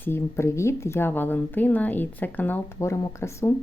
Всім привіт! Я Валентина і це канал Творимо красу.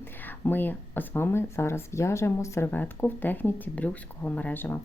Ми з вами зараз в'яжемо серветку в техніці брюкського мережева.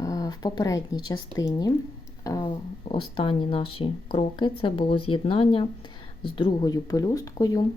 Е, В попередній частині е, останні наші кроки це було з'єднання з другою пелюсткою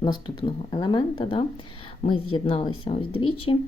наступного елемента. Да? Ми з'єдналися ось двічі,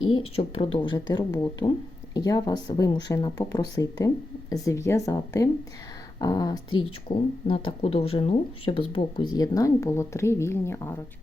і щоб продовжити роботу, я вас вимушена попросити зв'язати стрічку на таку довжину, щоб з боку з'єднань було три вільні арочки.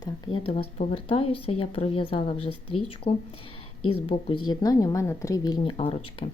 Так, я до вас повертаюся, я пров'язала вже стрічку, і з боку з'єднання у мене три вільні арочки.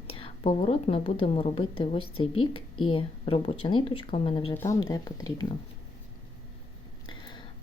Поворот ми будемо робити ось цей бік, і робоча ниточка у мене вже там, де потрібно.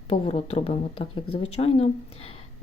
Поворот робимо так, як звичайно,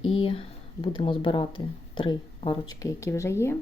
і будемо збирати три арочки, які вже є,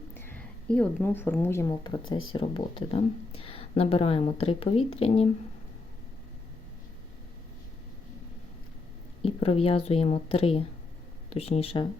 і одну формуємо в процесі роботи. Да? Набираємо три повітряні і пров'язуємо три, точніше,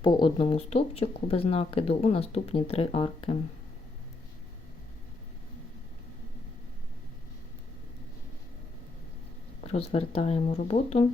по одному стовпчику без накиду у наступні три арки. Розвертаємо роботу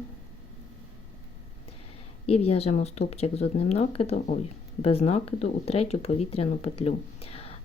і в'яжемо стовпчик з одним накидом, ой, без накиду у третю повітряну петлю.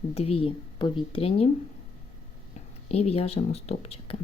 Дві повітряні і в'яжемо стопчики.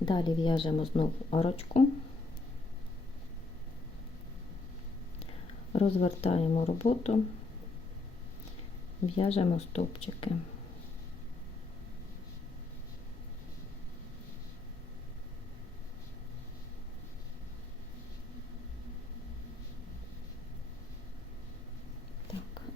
Далі в'яжемо знову арочку, розвертаємо роботу, в'яжемо стопчики.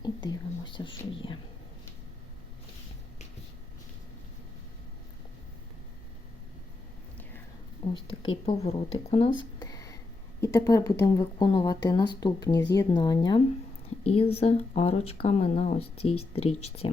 і дивимося, що є. Ось такий поворотик у нас. І тепер будемо виконувати наступні з'єднання із арочками на ось цій стрічці.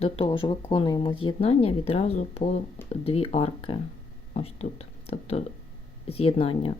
До того ж, виконуємо з'єднання відразу по дві арки. Ось тут. Тобто з'єднання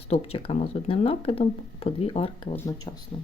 стовпчиками з одним накидом по дві арки одночасно.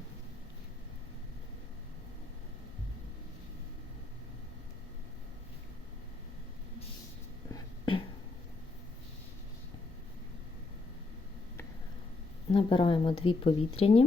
Набираємо дві повітряні,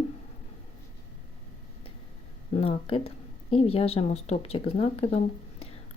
накид і в'яжемо стопчик з накидом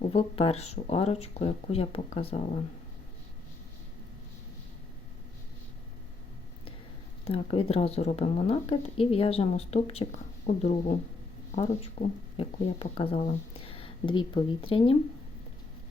в першу арочку, яку я показала. Так, відразу робимо накид і в'яжемо стопчик у другу арочку, яку я показала. Дві повітряні,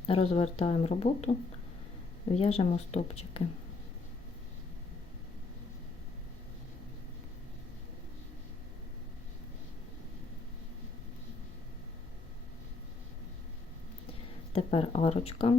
розвертаємо роботу, в'яжемо стопчики. Тепер арочка,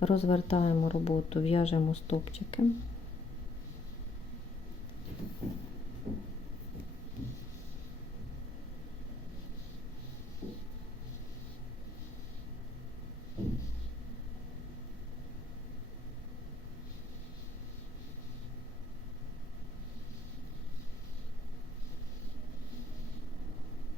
розвертаємо роботу, в'яжемо стопчики.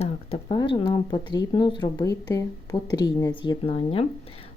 Так, тепер нам потрібно зробити потрійне з'єднання,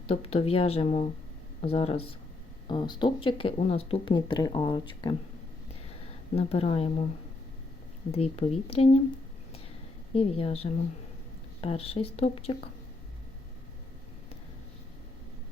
тобто в'яжемо зараз е, стовпчики у наступні три арочки. Набираємо дві повітряні і в'яжемо перший стовпчик,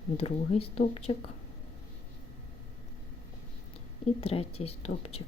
другий стовпчик і третій стовпчик.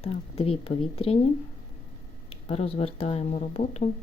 Так, дві повітряні, розвертаємо роботу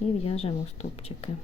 і в'яжемо стопчики.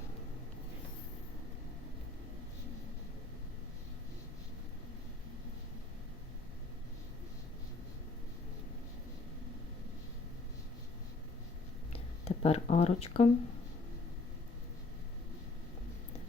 Тепер арочка,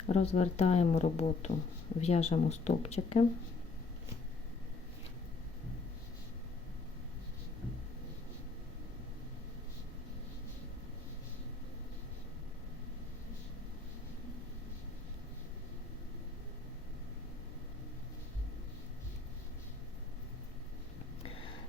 розвертаємо роботу, в'яжемо стопчики.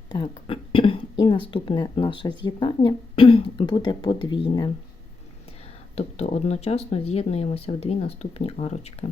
Так, і наступне наше з'єднання буде подвійне. Тобто одночасно з'єднуємося в дві наступні арочки.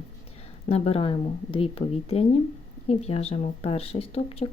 Набираємо дві повітряні і в'яжемо перший стопчик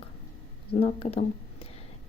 з накидом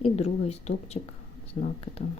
і другий стопчик з накидом.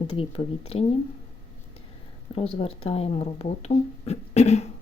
Дві повітряні, розвертаємо роботу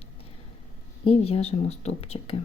і в'яжемо стопчики.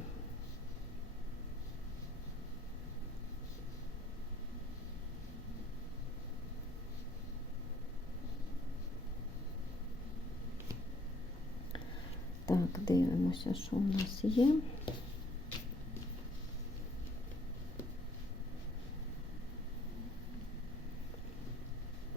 Так, дивимося, що у нас є.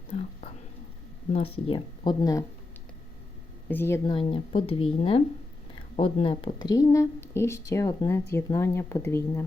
Так, у нас є одне з'єднання подвійне, одне потрійне і ще одне з'єднання подвійне.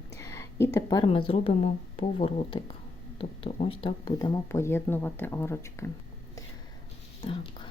І тепер ми зробимо поворотик. Тобто ось так будемо поєднувати арочки. Так,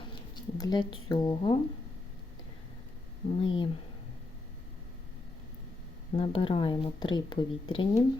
для цього ми набираємо три повітряні.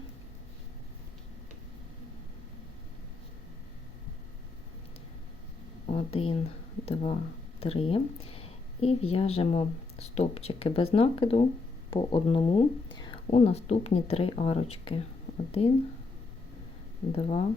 Один, два, три. І в'яжемо стопчики без накиду по одному у наступні три арочки. Один, два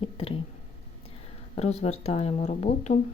і три. Розвертаємо роботу,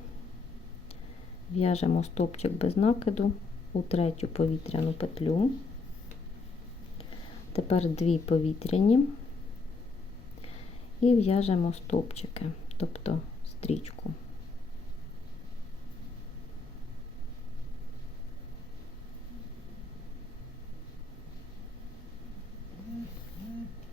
в'яжемо стопчик без накиду у третю повітряну петлю. Тепер дві повітряні і в'яжемо стопчики, тобто стрічку.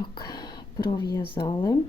Так, пров'язали.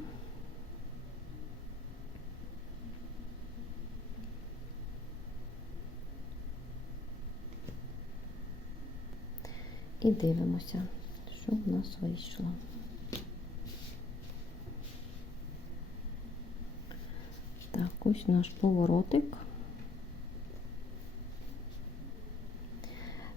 І дивимося, що в нас вийшло. Так, ось наш поворотик.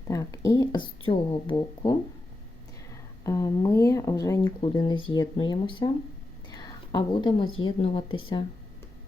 Так, і з цього боку вже нікуди не з'єднуємося, а будемо з'єднуватися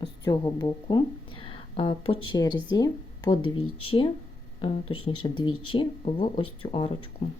з цього боку е, по черзі, подвічі, е, точніше, двічі в ось цю арочку.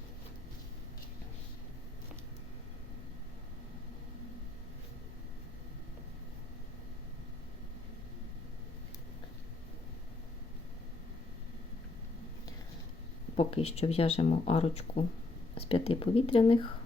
Поки що в'яжемо арочку з п'яти повітряних,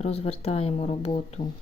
розвертаємо роботу,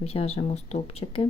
в'яжемо стовпчики.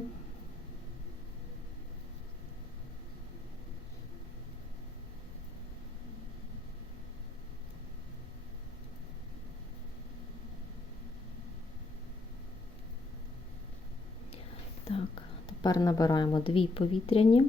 Так, тепер набираємо дві повітряні.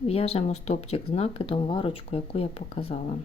В'яжемо стопчик з накидом в арочку, яку я показала.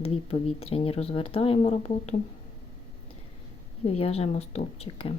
Дві повітряні розвертаємо роботу і в'яжемо стопчики.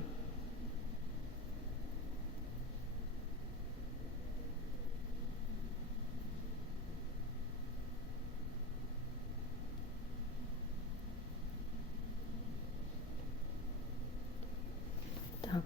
Так,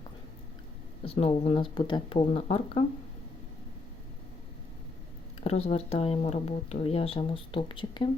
Знову у нас буде повна арка. Розвертаємо роботу, в'яжемо стопчики.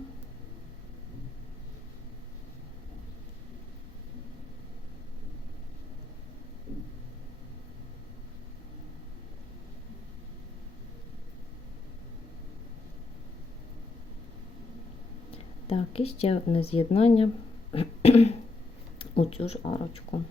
Так, і ще одне з'єднання у цю ж арочку.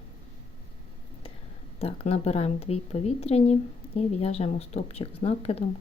Так, набираємо дві повітряні і в'яжемо стопчик з накидом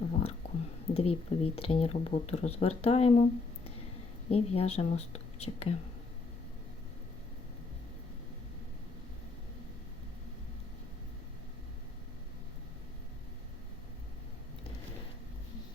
в арку. Дві повітряні роботу розвертаємо і в'яжемо стопчики.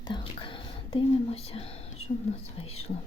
Так, дивимося, що в нас вийшло.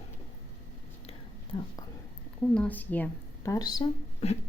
Так, у нас є перше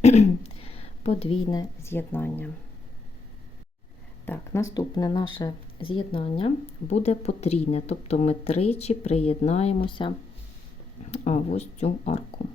подвійне з'єднання. Так, наступне наше з'єднання буде потрійне, тобто ми тричі приєднаємося в ось цю арку.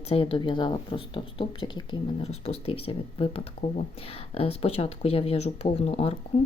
Це я дов'язала просто стовпчик, який в мене розпустився випадково. Е, Спочатку я в'яжу повну арку,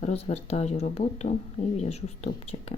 розвертаю роботу і в'яжу стовпчики.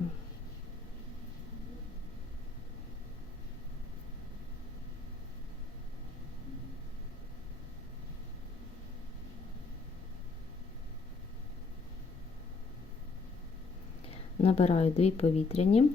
Набираю дві повітряні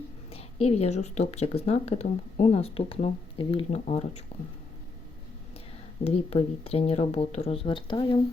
і в'яжу стопчик з накидом у наступну вільну арочку. Дві повітряні роботу розвертаю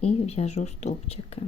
і в'яжу стовпчики.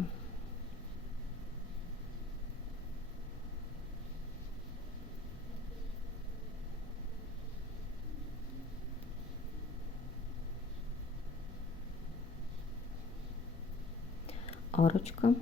Арочка.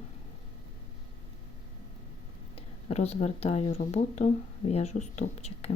Розвертаю роботу, в'яжу стовпчики.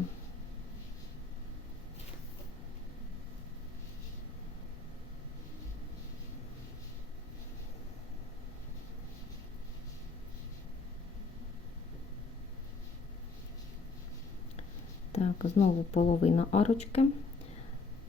Так, знову половина арочки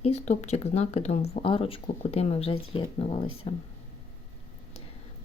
і стопчик з накидом в арочку, куди ми вже з'єднувалися.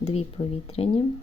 Дві повітряні,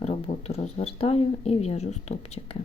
роботу розвертаю і в'яжу стопчики.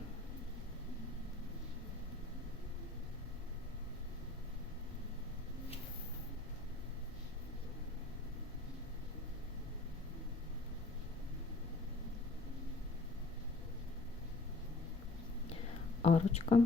арочка.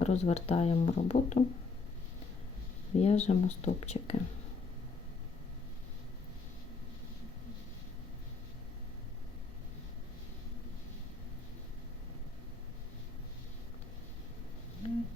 Розвертаємо роботу, в'яжемо стопчики.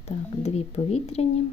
Так, дві повітряні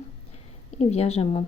і в'яжемо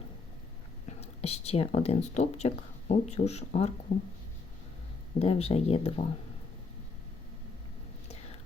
ще один стовпчик у цю ж арку, де вже є два.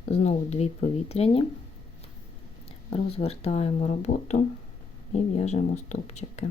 Знову дві повітряні, розвертаємо роботу і в'яжемо стовпчики.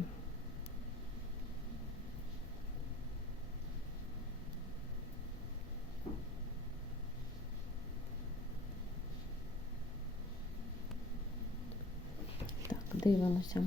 Так, дивимося,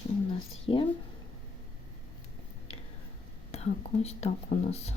що у нас є. Так, ось так у нас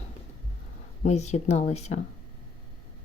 ми з'єдналися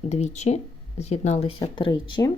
двічі, з'єдналися тричі.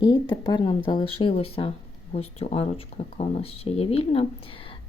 І тепер нам залишилося ось цю арочку, яка у нас ще є вільна,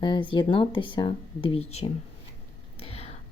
е, з'єднатися двічі.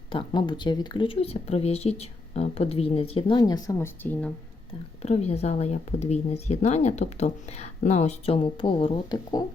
Так, мабуть, я відключуся, пров'яжіть е, подвійне з'єднання самостійно. Так, Пров'язала я подвійне з'єднання, тобто на ось цьому поворотику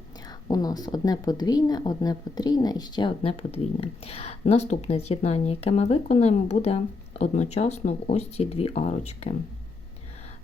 у нас одне подвійне, одне потрійне і ще одне подвійне. Наступне з'єднання, яке ми виконаємо, буде одночасно в ось ці дві арочки.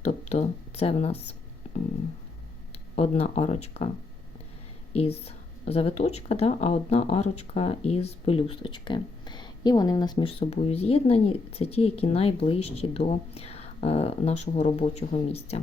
Тобто це в нас одна арочка із завиточка, да, а одна арочка із пелюсточки. І вони в нас між собою з'єднані. Це ті, які найближчі до нашого робочого місця.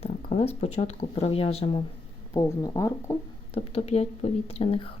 Так, але спочатку пров'яжемо повну арку, тобто 5 повітряних.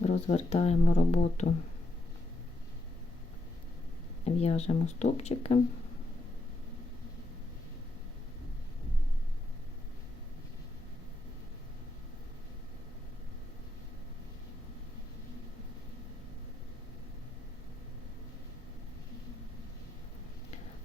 Розвертаємо роботу, в'яжемо стопчики.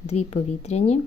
Дві повітряні,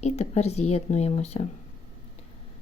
і тепер з'єднуємося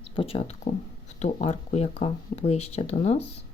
спочатку в ту арку, яка ближче до нас,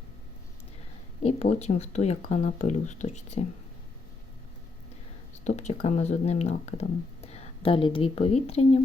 і потім в ту, яка на пелюсточці, стопчиками з одним накидом. Далі дві повітряні,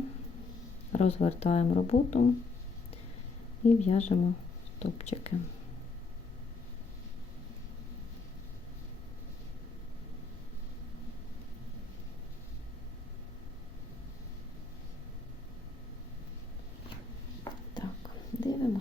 розвертаємо роботу і в'яжемо стопчики.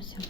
Зустрінемося.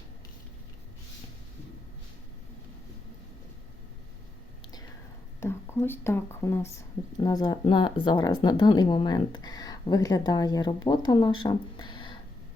Так, ось так у нас на, на зараз, на даний момент виглядає робота наша.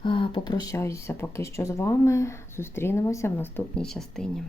Е, Попрощаюся поки що з вами. Зустрінемося в наступній частині.